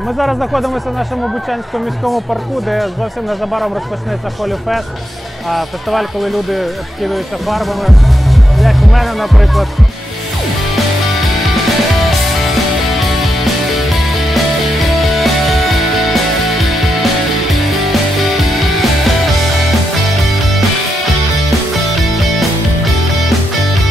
Ми зараз знаходимося в нашому Бучанському міському парку, де зовсім незабаром розпочнеться Холіфест. Фестиваль, коли люди обкидаються фарбами, як у мене, наприклад.